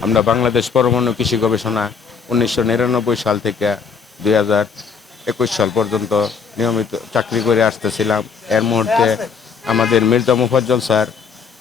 আমরা বাংলাদেশ পরমাণু কৃষি গবেষণা উনিশশো নিরানব্বই সাল থেকে দুই একুশ সাল পর্যন্ত নিয়মিত চাকরি করে আসতেছিলাম। এর মুহূর্তে আমাদের মির্জা মুফজ্জল স্যার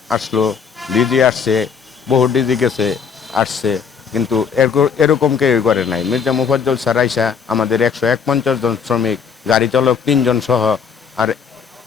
আসলো ডিজি আসছে, বহু ডিজি গেছে, আসছে, কিন্তু এরকম- কেউ করে নাই। মির্জা মুফজ্জল স্যার আইসা আমাদের একশো এক পঞ্চাশ জন শ্রমিক, গাড়ি চালক তিনজন সহ, আর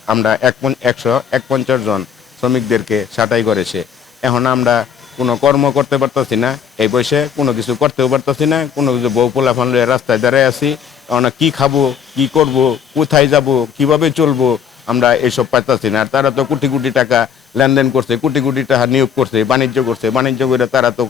আমরা এক একশো এক পঞ্চাশ জন শ্রমিকদেরকে ছাঁটাই করেছে। এখন আমরা কোনো কর্ম করতে পারতাছি না। এই বয়সে কোনো কিছু করতেও পারতাছি না। কোনো কিছু বউ পোলা রাস্তায় দাঁড়ায় আছি। আমরা কি খাব, কি করব, কোথায় যাব, কীভাবে চলবো, আমরা এইসব পাইতাছি না। আর তারা তো কোটি কোটি টাকা লেনদেন করছে, কোটি কোটি টাকা নিয়োগ করছে, বাণিজ্য করছে। বাণিজ্য করে তারা তো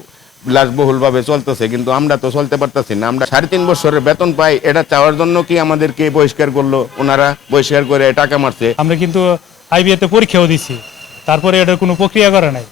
বিলাসবহুলভাবে চলতেছে। কিন্তু আমরা তো চলতে পারতাছি না। আমরা সাড়ে তিন বছরের বেতন পাই। এটা চাওয়ার জন্য কি আমাদেরকে বহিষ্কার করল? ওনারা বহিষ্কার করে টাকা মারছে। আমরা কিন্তু আইবিএতে পরীক্ষাও দিছি। তারপরে এটার কোনো প্রক্রিয়া করে নাই।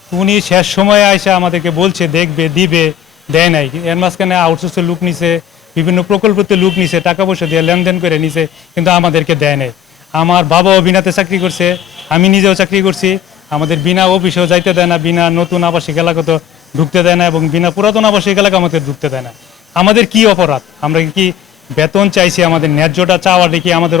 উনি শেষ সময়ে আইসা আমাদেরকে বলছে, দেখবে, দিবে, দেয় নাই। এর মাঝখানে আউটসোর্সের লুক নিছে, বিভিন্ন প্রকল্পতে লুক নিছে, টাকা পয়সা দিয়ে লেনদেন করে নিছে, কিন্তু আমাদেরকে দেয় নাই। আমার বাবাও বিনাতে চাকরি করছে, আমি নিজেও চাকরি করছি, আমাদের বিনা অফিসেও যাইতে দেয় না, বিনা নতুন আবাসিক এলাকাতে ঢুকতে দেয় না এবং বিনা পুরাতন আবাসিক এলাকা আমাদের ঢুকতে দেয় না। আমাদের কি অপরাধ? আমরা কি বেতন চাইছি আমাদের ন্যায্যটা চাওয়াটা কি আমাদের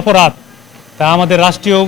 অপরাধ? তা আমাদের রাষ্ট্রীয়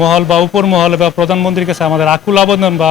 মহল বা উপর মহল বা প্রধানমন্ত্রীর কাছে আমাদের আকুল আবেদন বা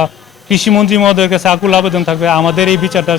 কৃষিমন্ত্রী মহোদয়ের কাছে আকুল আবেদন থাকবে। আমাদের এই বিচারটা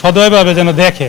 সদয়ভাবে যেন দেখে।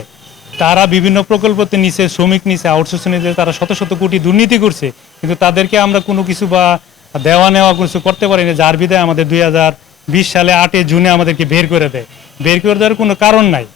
তারা বিভিন্ন প্রকল্পতে নিচে শ্রমিক নিচে আউটসোর্সিং নিচে তারা শত শত কোটি দুর্নীতি করছে। কিন্তু তাদেরকে আমরা কোনো কিছু বা দেওয়া নেওয়া কিছু করতে পারি না যার বিধায় আমাদের দুই হাজার বিশ সালে আটে জুনে আমাদেরকে বের করে দেয়। বের করে দেওয়ার কোনো কারণ নাই।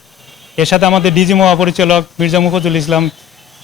এর সাথে আমাদের ডিজি মহাপরিচালক মির্জা মুফজুল ইসলাম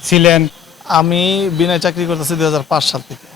ছিলেন। আমি বিনয় চাকরি করতেছি দুই হাজার পাঁচ সাল থেকে।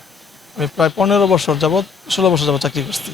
আমি প্রায় পনেরো বছর যাবৎ, ষোলো বছর যাবৎ চাকরি করছি।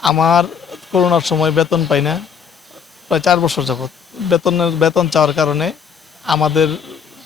আমার করোনার সময় বেতন পাই না। প্রায় চার বছর যাবৎ। বেতনের, বেতন চাওয়ার কারণে আমাদের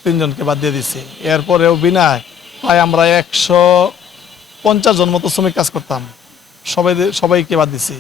তিনজনকে বাদ দিয়ে দিছি। এরপরেও বিনায় প্রায় আমরা একশো পঞ্চাশ জন মতো শ্রমিক কাজ করতাম। সবাই সবাইকে বাদ দিছি।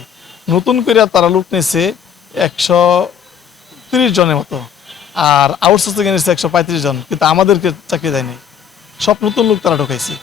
নতুন করে তারা লোক নিয়েছে একশো তিরিশ জনের মতো। আর আউটসোর্সিং এনেছে একশো পঁয়ত্রিশ জন, কিন্তু আমাদেরকে চাকরি দেয়নি। সব নতুন লোক তারা ঢোকাইছে।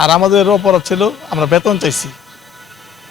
আর আমাদের অপরাধ ছিল, আমরা বেতন চাইছি।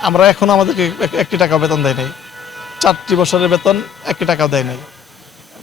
আমরা এখন আমাদেরকে একটি টাকা বেতন দেয় নাই। চারটি বছরের বেতন একটি টাকাও দেয় নাই।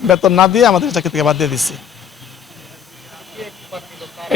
বেতন না দিয়ে আমাদের চাকরি থেকে বাদ দিয়ে দিচ্ছে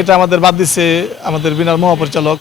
এটা আমাদের বাদ দিছে আমাদের বিনার মহাপরিচালক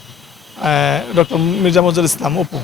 ডক্টর মির্জা মজুর ইসলাম, অপু।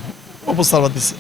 অপু স্যার বাদ দিচ্ছে